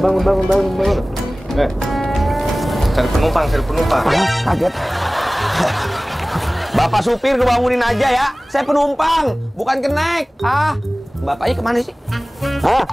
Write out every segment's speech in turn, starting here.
bangun, bangun, bangun, bangun. Eh, cari penumpang, cari penumpang. Kaget. Bapak supir kebangunin aja ya. Saya penumpang, bukan kenaik. Ah, bapaknya ke mana sih? Hah?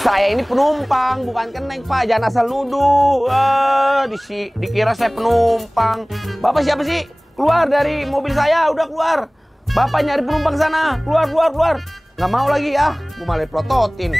Saya ini penumpang, bukan kenaik pak. Jangan asal nuduh. Eh, disi, dikira saya penumpang. Bapak siapa sih? Keluar dari mobil saya, udah keluar. Bapak nyari penumpang sana. Keluar, keluar, keluar. Nggak mau lagi ya. Gue malah prototin.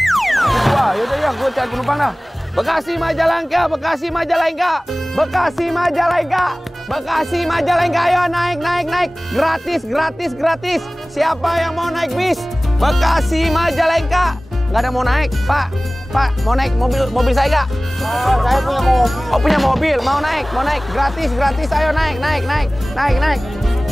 Wah, yaudah ya, gue cari penumpang dah. Bekasi Majalengka, Bekasi Majalengka, Bekasi Majalengka, Bekasi Majalengka, ayo naik, naik, naik, gratis, gratis, gratis. Siapa yang mau naik bis? Bekasi Majalengka. Gak ada mau naik, Pak. Pak, mau naik mobil mobil saya nggak? Oh, saya punya mobil. Oh, punya mobil. Mau naik, mau naik. Gratis, gratis. Ayo naik, naik, naik, naik, naik.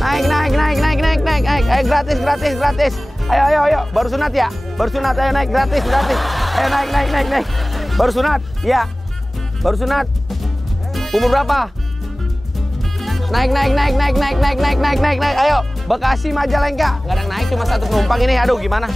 Naik, naik, naik, naik, naik, naik, naik. Ayo gratis, gratis, gratis. Ayo, ayo, ayo, baru sunat ya, baru sunat, ayo naik, gratis, gratis, ayo naik, naik, naik, naik. Baru sunat? Ya. Baru sunat. Umur berapa? Naik, naik, naik, naik, naik, naik, naik, naik, naik, naik. Ayo, Bekasi Majalengka. Nggak ada naik, cuma satu penumpang ini. Aduh, gimana?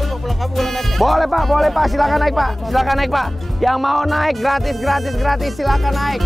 Boleh Pak, boleh Pak. Silakan naik Pak. Silakan naik Pak. Yang mau naik gratis, gratis, gratis. Silakan naik.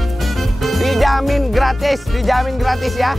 Dijamin gratis, dijamin gratis ya.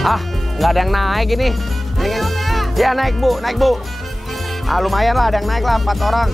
Ah, nggak ada yang naik ini. Mendingan, ya naik Bu, naik Bu. Ah, lumayan lah, ada yang naik lah, empat orang.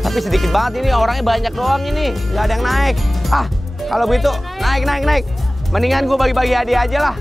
Tapi sedikit banget ini, orangnya banyak doang ini. Nggak ada yang naik. Ah, kalau begitu, naik, naik, naik. Mendingan gue bagi-bagi hadiah aja lah.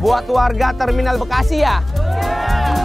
Buat warga Terminal Bekasi ya.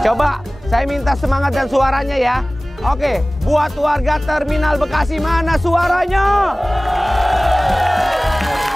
Coba, saya minta semangat dan suaranya ya. Oke, buat warga Terminal Bekasi, mana suaranya?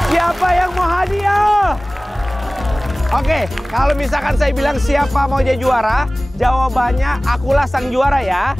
Siapa yang mau hadiah? Oke, kalau misalkan saya bilang siapa mau jadi juara, jawabannya akulah sang juara ya.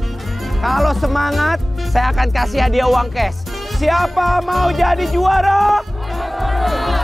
Kalau semangat, saya akan kasih hadiah uang cash. Siapa mau jadi juara?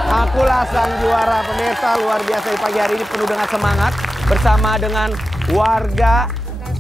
Akulah sang juara pemirsa luar biasa di pagi hari ini penuh dengan semangat bersama dengan warga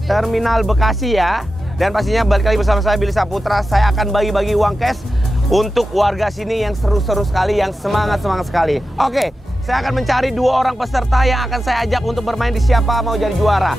Terminal Bekasi ya. Dan pastinya balik lagi bersama saya Billy Saputra, saya akan bagi-bagi uang cash untuk warga sini yang seru-seru sekali, yang semangat-semangat sekali. Oke, saya akan mencari dua orang peserta yang akan saya ajak untuk bermain di siapa mau jadi juara.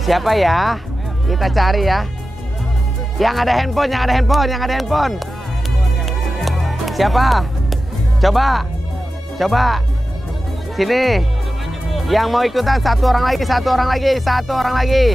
Siapa ya? Kita cari ya. Yang ada handphone, yang ada handphone, yang ada handphone. Siapa? Coba. Coba. Sini. Yang mau ikutan satu orang lagi, satu orang lagi, satu orang lagi.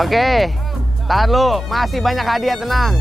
Oke. Tahan lu, masih banyak hadiah, tenang.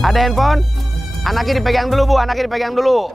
Ada handphone? Anaknya dipegang dulu, Bu. Anaknya dipegang dulu.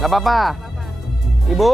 Gak apa-apa. Ibu,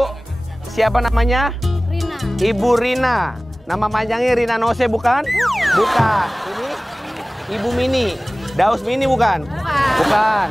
siapa namanya? Rina. Ibu Rina. Nama panjangnya Rina Nose bukan? Bukan. Ini Ibu Mini. Daus Mini bukan? Bukan.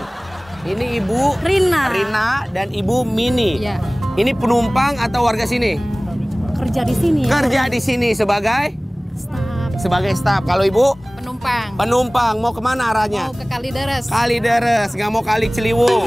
Ini Ibu Rina. Rina dan Ibu Mini. Iya. Ini penumpang atau warga sini? Kerja di sini. Kerja di sini sebagai Staf. Sebagai staf. Kalau Ibu Penumpang. penumpang mau ke mana arahnya? Mau ke Kalideres. Kalideres, nggak mau kali Ciliwung.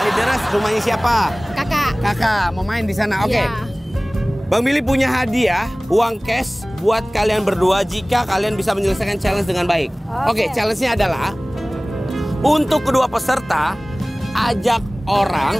Kalideres rumahnya siapa? Kakak. Kakak mau main di sana. Oke. Iya. Bang Billy punya hadiah uang cash buat kalian berdua jika kalian bisa menyelesaikan challenge dengan baik. Oke, challenge-nya adalah untuk kedua peserta ajak orang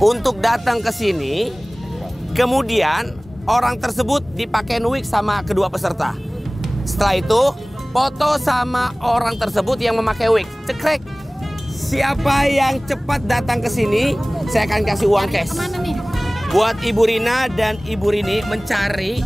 untuk datang ke sini. Kemudian orang tersebut dipakai wig sama kedua peserta. Setelah itu foto sama orang tersebut yang memakai wig. Cekrek. Siapa yang cepat datang ke sini, saya akan kasih uang cash. buat Ibu Rina dan Ibu Rini mencari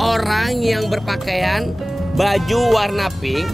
orang yang berpakaian baju warna pink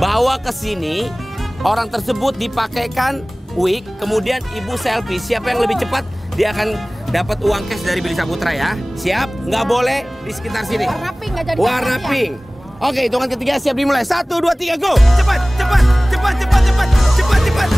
bawa ke sini orang tersebut dipakaikan wig kemudian ibu selfie. Siapa yang lebih cepat dia akan dapat uang cash dari Billy Saputra ya. Siap? Nggak boleh di sekitar sini. Warna pink nggak jadi warna jalan ya? Oke hitungan ketiga siap dimulai satu dua tiga go cepat cepat cepat cepat cepat cepat cepat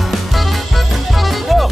go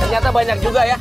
Ternyata banyak juga ya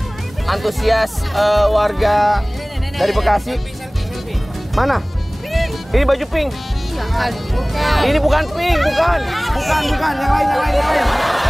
antusias eh, warga dari Bekasi. Mana? Ini baju pink. Ini bukan pink, bukan. Bukan, bukan. Yang lain, yang lain, yang lain.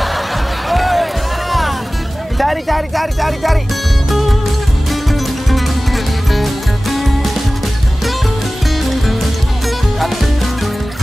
Cari, cari, cari, cari, cari.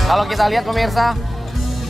Kalau kita lihat pemirsa,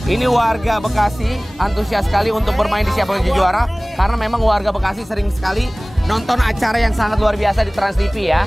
Ini warga Bekasi antusias sekali untuk bermain di Siapa Menjadi Juara karena memang warga Bekasi sering sekali nonton acara yang sangat luar biasa di Trans TV ya.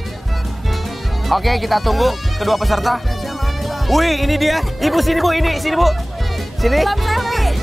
Oke, kita tunggu kedua peserta. Wih, ini dia. Ibu sini Bu, ini sini Bu. Sini.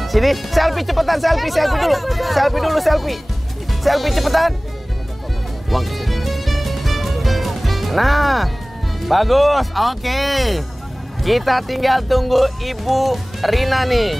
Sini, selfie cepetan, selfie, selfie dulu. Selfie dulu, selfie. Selfie cepetan. Nah, bagus. Oke. Kita tinggal tunggu Ibu Rina nih.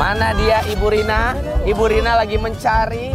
Mana dia Ibu Rina? Ibu Rina lagi mencari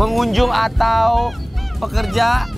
pengunjung atau pekerja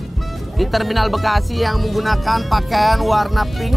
di Terminal Bekasi yang menggunakan pakaian warna pink.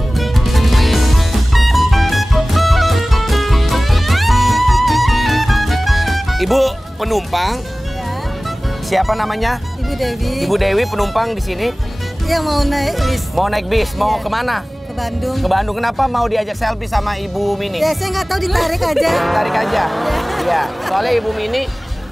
Ibu penumpang, siapa namanya? Ibu Dewi Ibu Dewi penumpang di sini. yang mau naik bis Mau naik bis, mau ke mana? ke Bandung. Ke Bandung. Kenapa mau diajak selfie sama Ibu Mini? Ya saya nggak tahu ditarik aja. Tarik aja. Iya. Soalnya Ibu Mini,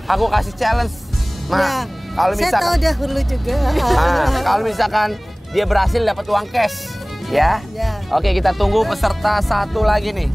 aku kasih challenge. Ma, Ya. kalau saya tahu misalkan, dia hulu juga. Ah, kalau misalkan dia berhasil dapat uang cash, ya. Ya. Oke, kita tunggu peserta satu lagi nih.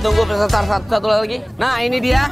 Tunggu peserta satu, satu lagi. Nah, ini dia.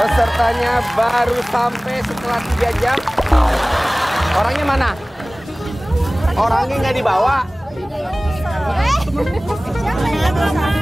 Pesertanya baru sampai setelah tiga jam. Orangnya mana? Orangnya nggak dibawa.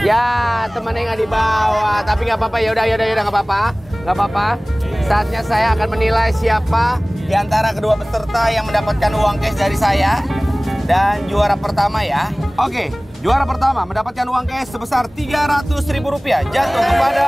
Ya, temannya nggak dibawa. Tapi nggak apa-apa. Ya udah, ya udah, ya udah nggak apa-apa. Nggak apa-apa. Saatnya saya akan menilai siapa di antara kedua peserta yang mendapatkan uang cash dari saya dan juara pertama ya. Oke, juara pertama mendapatkan uang cash sebesar 300 ribu rupiah jatuh kepada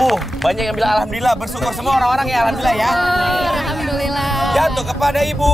Uh, banyak yang bilang alhamdulillah, bersyukur semua orang-orang ya alhamdulillah ya. Alhamdulillah. Jatuh kepada Ibu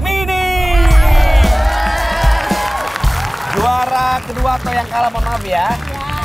Mini. Juara kedua atau yang kalah mohon maaf ya.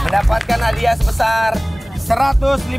Mendapatkan hadiah sebesar 150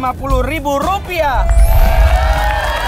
ribu rupiah.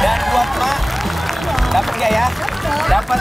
Dan buat Mak, dapat nggak ya? Dapat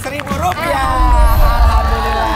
100 ribu rupiah. Alhamdulillah.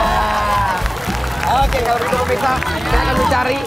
Oke, kalau begitu pemirsa, saya akan mencari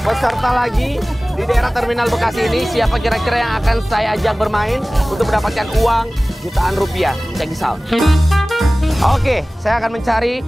peserta lagi di daerah Terminal Bekasi ini. Siapa kira-kira yang akan saya ajak bermain untuk mendapatkan uang jutaan rupiah. Check out. Oke, saya akan mencari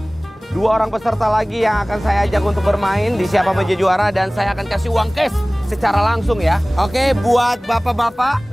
dua orang peserta lagi yang akan saya ajak untuk bermain di Siapa Menjadi Juara dan saya akan kasih uang cash secara langsung ya. Oke, buat bapak-bapak,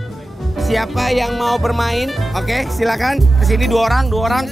siapa yang mau bermain? Oke, silakan ke sini dua orang, dua orang.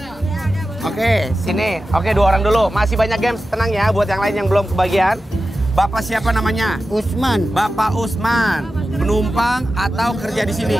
Oke, sini. Oke, dua orang dulu. Masih banyak games, tenang ya buat yang lain yang belum kebagian. Bapak siapa namanya? Usman. Bapak Usman, penumpang atau kerja di sini?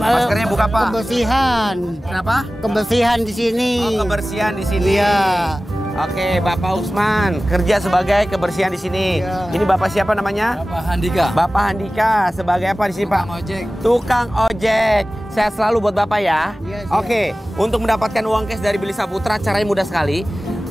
Maskernya buka, Pak. Kebersihan. Kenapa? Kebersihan di sini. Oh, kebersihan di sini. Iya. Oke, Bapak Usman kerja sebagai kebersihan di sini. Iya. Ini Bapak siapa namanya? Pak Handika. Bapak Handika sebagai apa di sini, Pak? Tukang ojek. Tukang ojek. Sehat selalu buat Bapak ya. Iya, siap. Oke, untuk mendapatkan uang cash dari Beli Saputra caranya mudah sekali.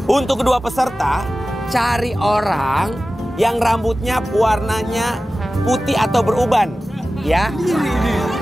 Untuk kedua peserta, cari orang yang rambutnya warnanya putih atau beruban, ya.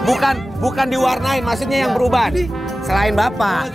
Bukan bukan diwarnain, maksudnya yang beruban. Selain Bapak,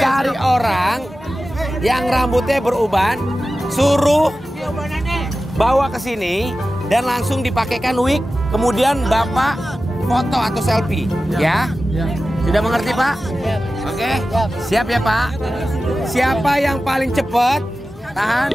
cari orang yang rambutnya beruban, suruh bawa ke sini dan langsung dipakaikan wig, kemudian Bapak foto atau selfie, ya. Sudah mengerti, Pak? Oke. Siap ya, Pak? Siapa yang paling cepat? Tahan.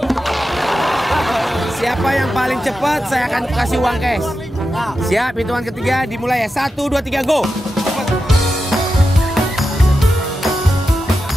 Siapa yang paling cepat, saya akan kasih uang cash. Siap, hitungan ketiga dimulai ya. Satu, dua, tiga, go.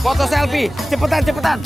Foto selfie, cepetan, cepetan.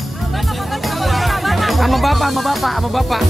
Sama bapak, sama bapak, sama bapak.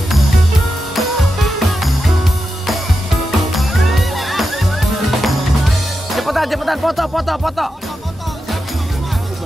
Cepetan, cepetan, foto, foto, foto.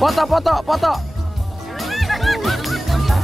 Foto, foto, foto.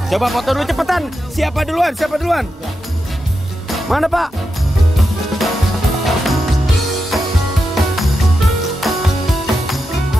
Coba foto dulu cepetan. Siapa duluan? Siapa duluan? Mana Pak?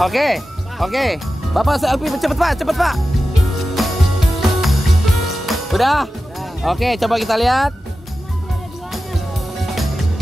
Oke, oke. Bapak selfie cepet Pak, cepet Pak. Udah? Oke, coba kita lihat.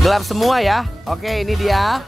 Gelap semua ya. Oke, ini dia.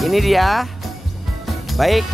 Ini dia. Baik.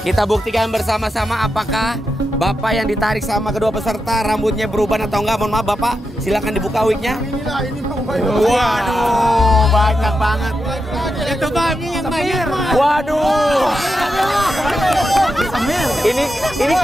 Kita buktikan bersama-sama apakah Bapak yang ditarik sama kedua peserta rambutnya berubah atau enggak. Mohon maaf Bapak, silakan dibuka wignya. Waduh, banyak banget. Itu bang, yang banyak. Waduh. Ini ini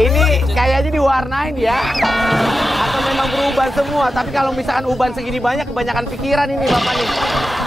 ini kayaknya diwarnain ya. Atau memang berubah semua. Tapi kalau misalkan uban segini banyak, kebanyakan pikiran ini Bapak nih.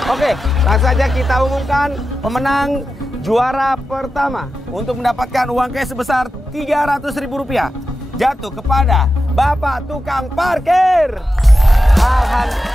Oke, langsung saja kita umumkan pemenang juara pertama untuk mendapatkan uang cash sebesar Rp300.000 jatuh kepada Bapak tukang parkir. Alhamdulillah.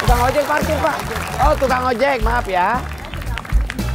Tukang ojek parkir, Pak. Oh, tukang ojek, maaf ya.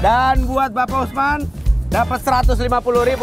Dan buat Bapak Usman dapat Rp150.000.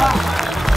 Pak,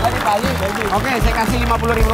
tadi pagi. Oke, saya kasih Rp50.000.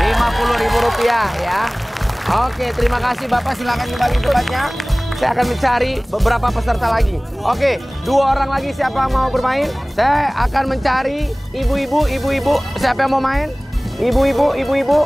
Rp50.000 ya. Oke, terima kasih Bapak. Silakan kembali ke tempatnya. Saya akan mencari beberapa peserta lagi. Oke, dua orang lagi siapa yang mau bermain? Saya akan mencari ibu-ibu, ibu-ibu. Siapa yang mau main? Ibu-ibu, ibu-ibu.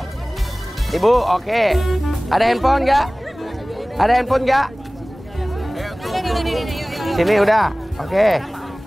Ibu, oke. Ada handphone nggak? Ada handphone nggak? Sini udah. Oke.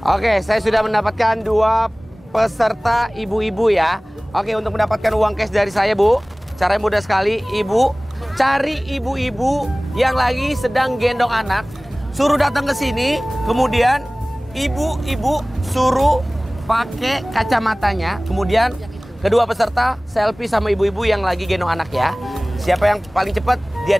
Oke, saya sudah mendapatkan dua peserta ibu-ibu ya. Oke, untuk mendapatkan uang cash dari saya, Bu. Caranya mudah sekali. Ibu, cari ibu-ibu yang lagi sedang gendong anak. Suruh datang ke sini, kemudian ibu-ibu suruh pakai kacamatanya. Kemudian kedua peserta selfie sama ibu-ibu yang lagi gendong anak ya. Siapa yang paling cepat, dia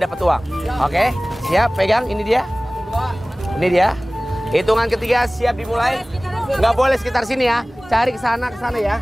dapat uang. Oke, siap, pegang. Ini dia. Ini dia. Hitungan ketiga siap dimulai. Nggak boleh sekitar sini ya. Cari ke sana ke sana ya.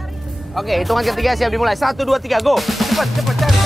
Oke, hitungan ketiga siap dimulai. Satu, dua, tiga, go. Cepat, cepat, cari.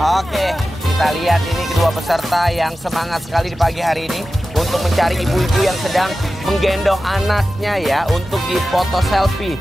Oke, kita lihat ini kedua peserta yang semangat sekali di pagi hari ini untuk mencari ibu-ibu yang sedang menggendong anaknya ya untuk dipoto selfie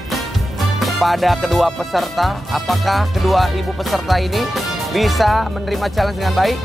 kepada kedua peserta. Apakah kedua ibu peserta ini bisa menerima challenge dengan baik?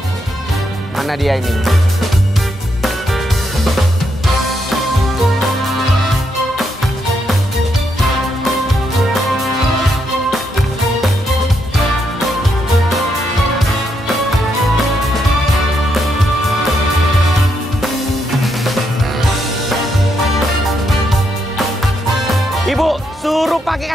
Mana dia ini?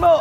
Bu.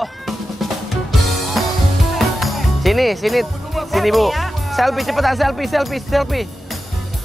Sini, sini, sini Bu. Selfie cepetan, selfie, selfie, selfie.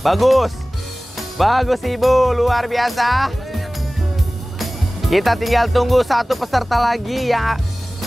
Bagus. Bagus Ibu, luar biasa. Kita tinggal tunggu satu peserta lagi yang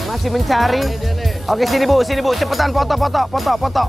masih mencari. Oke, sini Bu, sini Bu, cepetan foto, foto, foto, foto.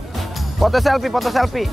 Foto selfie, foto selfie.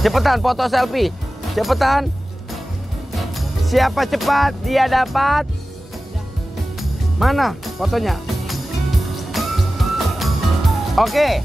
Cepetan foto selfie. Cepetan. Siapa cepat dia dapat. Mana fotonya? Oke.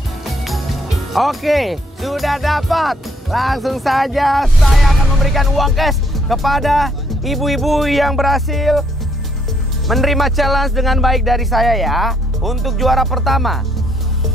Oke, sudah dapat. Langsung saja saya akan memberikan uang cash kepada ibu-ibu yang berhasil menerima challenge dengan baik dari saya ya. Untuk juara pertama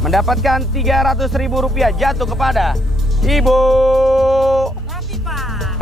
mendapatkan Rp300.000 jatuh kepada Ibu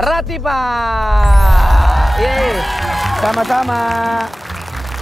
Ratipa. Yeay, sama-sama.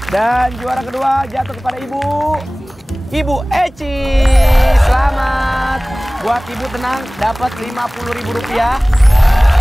Dan juara kedua jatuh kepada Ibu Ibu Eci. Selamat. Buat Ibu tenang dapat Rp50.000.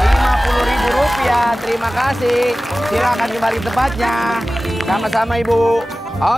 Rp50.000. Terima kasih. Silakan kembali ke tempatnya. Sama-sama Ibu.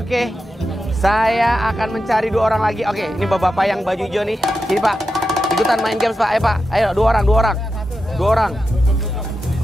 Oke. Saya akan mencari dua orang lagi. Oke, ini bapak-bapak yang baju hijau nih. Sini Pak. Ikutan main games Pak. Ayo Pak. Ayo dua orang, dua orang. Dua orang.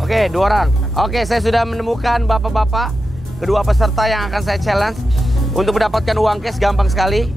Oke, dua orang. Oke, saya sudah menemukan bapak-bapak kedua peserta yang akan saya challenge untuk mendapatkan uang cash gampang sekali.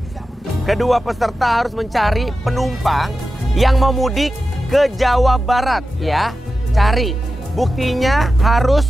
Kedua peserta harus mencari penumpang yang mau mudik ke Jawa Barat ya. Cari. Buktinya harus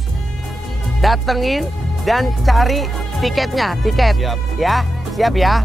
datengin dan cari tiketnya, tiket. Siap. Ya, siap ya.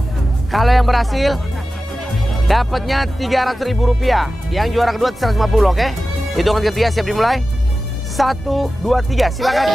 Kalau yang berhasil dapatnya Rp300.000. Yang juara kedua 150, oke? Hitungan ketiga siap dimulai. Satu, dua, tiga, silakan.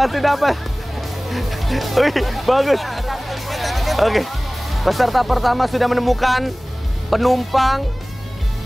Masih dapat. Wih, bagus. Oke. Peserta pertama sudah menemukan penumpang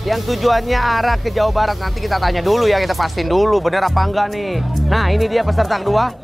yang tujuannya arah ke Jawa Barat. Nanti kita tanya dulu ya, kita pastiin dulu bener apa enggak nih. Nah, ini dia peserta kedua.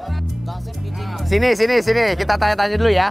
Sini, sini, sini. Kita tanya-tanya dulu ya.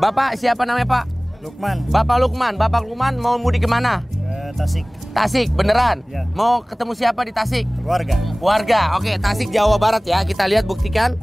Bapak siapa namanya Pak? Lukman Bapak Lukman. Bapak Lukman mau mudik ke mana? Tasik Tasik, beneran? Ya. Mau ketemu siapa di Tasik? keluarga Warga. Oke, Tasik Jawa Barat ya. Kita lihat buktikan.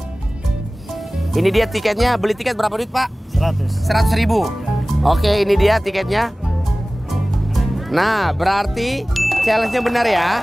Ini dia tiketnya. Beli tiket berapa duit Pak? 100 100 ribu. Oke, ini dia tiketnya. Nah, berarti challenge-nya benar ya.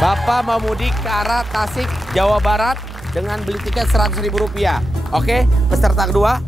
Bapak mau mudik ke arah Tasik, Jawa Barat dengan beli tiket 100 ribu rupiah. Oke, peserta kedua.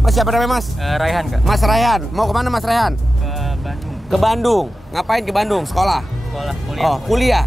Mas siapa namanya mas? Raihan kak Mas Rayhan. Mau ke mana Mas Rayhan? ke Bandung Ke Bandung. Ngapain ke Bandung? Sekolah? sekolah Oh, kuliah.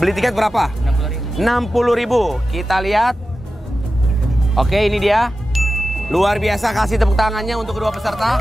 Beli tiket berapa? 60 ribu 60 ribu. Kita lihat. Oke, ini dia. Luar biasa kasih tepuk tangannya untuk kedua peserta.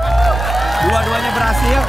Dua-duanya berhasil.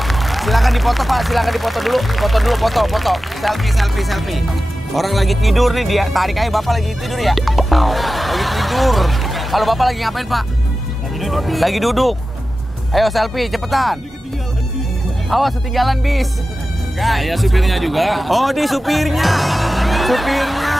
Silakan dipoto Pak, silakan dipoto dulu. Foto dulu, foto, foto. Selfie, selfie, selfie. Orang lagi tidur nih dia. Tarik aja Bapak lagi tidur ya. Lagi tidur. Kalau Bapak lagi ngapain Pak? lagi duduk Lagi duduk. Ayo selfie, cepetan. Awas ketinggalan bis. Saya supirnya juga. Oh, di supirnya. Supirnya.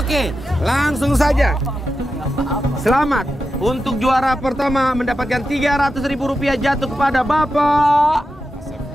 Oke, langsung saja. Selamat untuk juara pertama mendapatkan 300 ribu rupiah jatuh kepada Bapak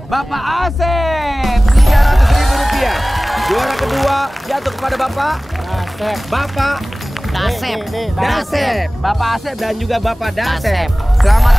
Bapak Asep 300 ribu rupiah. Juara kedua jatuh kepada Bapak Bapak Dasep. Dasep. Bapak Asep dan juga Bapak Dasep. Selamat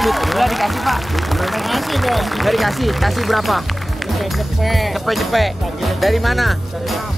udah dikasih Pak. Makasih dong Udah dikasih. Kasih berapa? cepet Cepet-cepet. Dari mana?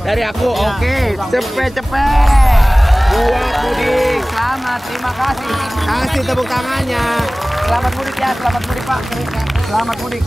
Dari aku. Ya. Oke, cepet-cepet. Buat mudik. Selamat, terima kasih. Kasih tepuk tangannya. Selamat mudik ya, selamat mudik Pak. Selamat mudik.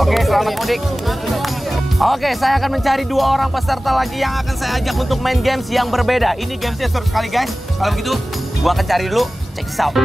Oke, selamat mudik. Oke, saya akan mencari dua orang peserta lagi yang akan saya ajak untuk main games yang berbeda. Ini gamesnya seru sekali guys. Kalau begitu, gua akan cari dulu. Check this out.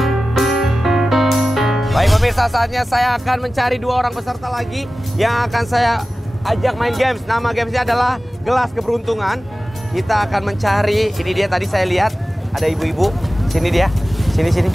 Baik pemirsa, saatnya saya akan mencari dua orang peserta lagi yang akan saya ajak main games. Nama gamesnya adalah Gelas Keberuntungan. Kita akan mencari, ini dia tadi saya lihat ada ibu-ibu. Sini dia, sini sini.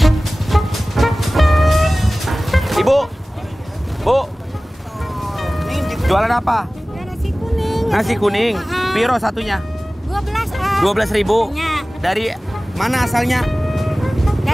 Ibu, bu, jualan apa? Nasi kuning. Nasi kuning. Piro satunya? 12 ah. 12 ribu. Ya, Dari mana asalnya?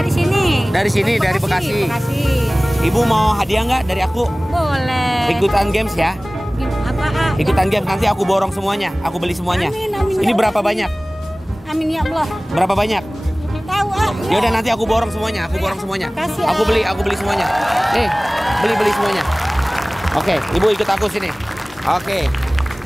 Dari sini. Dari sini, dari Bekasi. Bekasi. Ibu mau hadiah nggak dari aku? Boleh. Ikutan games ya. Apa ah? Ikutan games nanti aku borong semuanya, aku beli semuanya. Amin, amin, Ini ya berapa banyak? Amin ya Allah. Berapa banyak? Tahu ah. Ya udah nanti aku borong semuanya, aku borong semuanya. Makasih, Aku beli, aku beli semuanya. Nih, beli beli semuanya. Oke, ibu ikut aku sini. Oke,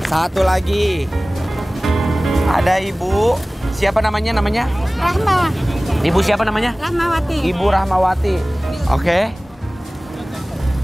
satu lagi. Ada ibu. Siapa namanya? Namanya? Rahma. Ibu siapa namanya? Rahmawati. Ibu Rahmawati. Oke.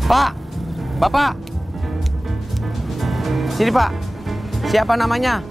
Pak, Bapak. Sini Pak. Siapa namanya?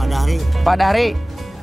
pada hari Pak Dahri.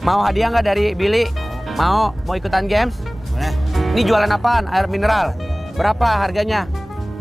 Mau hadiah nggak dari Billy? Mau? Mau ikutan games? boleh Ini jualan apaan? Air mineral. Berapa harganya?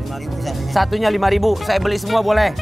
5000 Satunya satunya 5000 Saya beli semua boleh?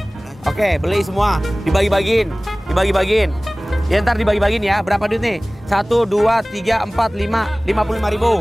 Oke, beli semua. Dibagi-bagiin. Dibagi-bagiin. Ya ntar dibagi-bagiin ya. Berapa duit nih? Satu, dua, tiga, empat, lima. Lima puluh lima ribu.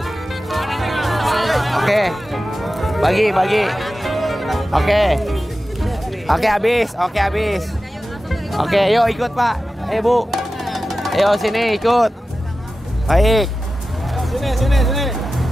Oke. Bagi, bagi. Oke. Oke, habis. Oke, habis. Oke, yuk ikut Pak. Eh, Bu. Ayo sini ikut. Baik. sini sini sini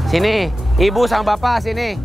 Sini, ibu sama bapak sini.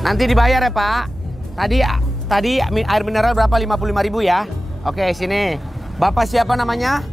Nanti dibayar ya pak. Tadi tadi air mineral berapa? 55.000 ribu ya. Oke sini. Bapak siapa namanya?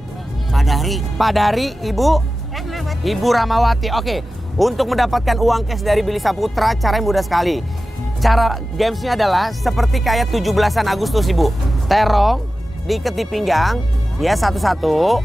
pada hari Pak Dari, ibu Rahmawati. Ibu Ramawati. Oke, untuk mendapatkan uang cash dari Billy Saputra caranya mudah sekali. Cara gamesnya adalah seperti kayak 17-an Agustus ibu. Terong diikat di pinggang, ya satu-satu.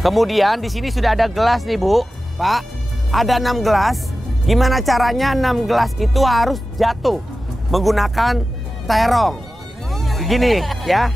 Kemudian di sini sudah ada gelas nih bu, pak. Ada 6 gelas. Gimana caranya 6 gelas itu harus jatuh menggunakan terong. Gini ya,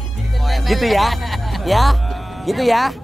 gitu ya, ya, gitu ya.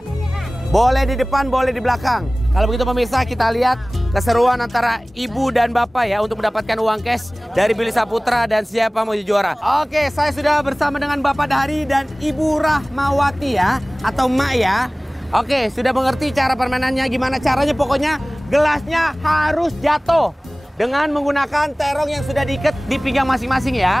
Boleh di depan, boleh di belakang. Kalau begitu pemirsa kita lihat keseruan antara ibu dan bapak ya untuk mendapatkan uang cash dari Billy Saputra dan siapa mau juara. Oke, saya sudah bersama dengan Bapak Dahari dan Ibu Rahmawati ya atau Mak ya. Oke, sudah mengerti cara permainannya gimana caranya pokoknya gelasnya harus jatuh. dengan menggunakan terong yang sudah diikat di pinggang masing-masing ya.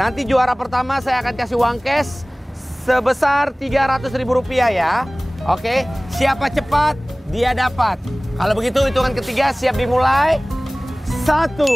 Nanti juara pertama saya akan kasih uang cash sebesar Rp300.000 ya. Oke, siapa cepat dia dapat. Kalau begitu hitungan ketiga siap dimulai. Satu,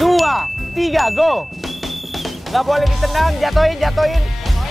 dua, tiga, go. Nggak boleh ditendang, jatuhin, jatuhin.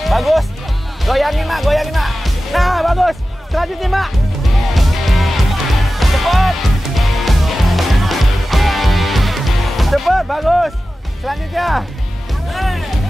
Bagus. Goyangin, Mak, goyangin, Mak. Nah, bagus. Selanjutnya, Mak. Cepat. Cepat, bagus. Selanjutnya.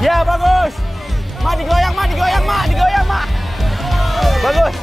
Ya, bagus. Mak digoyang, Mak, digoyang, Mak, digoyang, Mak. Bagus.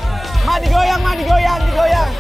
Mak digoyang, Mak, digoyang, digoyang.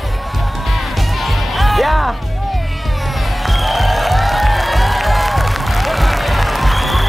Ya.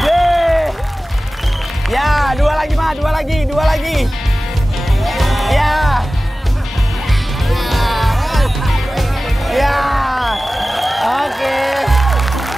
Yeay. Ya, dua lagi, Mak, dua lagi, dua lagi. Ya. Ya. Oke.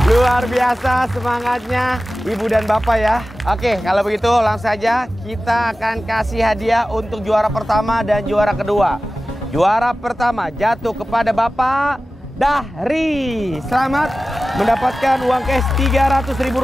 Luar biasa semangatnya Ibu dan Bapak ya. Oke, kalau begitu langsung saja kita akan kasih hadiah untuk juara pertama dan juara kedua. Juara pertama jatuh kepada Bapak Dahri. Selamat mendapatkan uang cash Rp300.000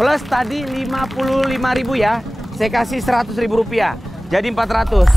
plus tadi Rp55.000 ya. Saya kasih Rp100.000. Jadi 400.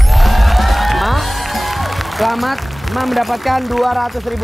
Ma, selamat Ma mendapatkan Rp200.000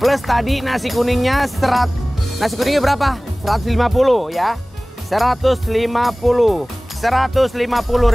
plus tadi nasi kuningnya serat nasi kuningnya berapa? 150 ya. 150. 150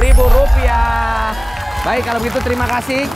ribu rupiah. Baik kalau begitu terima kasih.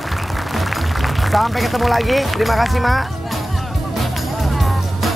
Sampai ketemu lagi. Terima kasih Mak.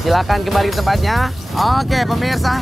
Silakan kembali ke tempatnya. Oke pemirsa,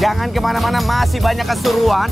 jangan ke mana-mana masih banyak keseruan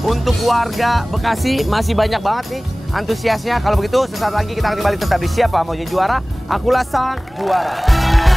untuk warga Bekasi masih banyak banget nih antusiasnya. Kalau begitu sesaat lagi kita akan kembali tetap di siapa mau jadi juara. Akulah sang juara.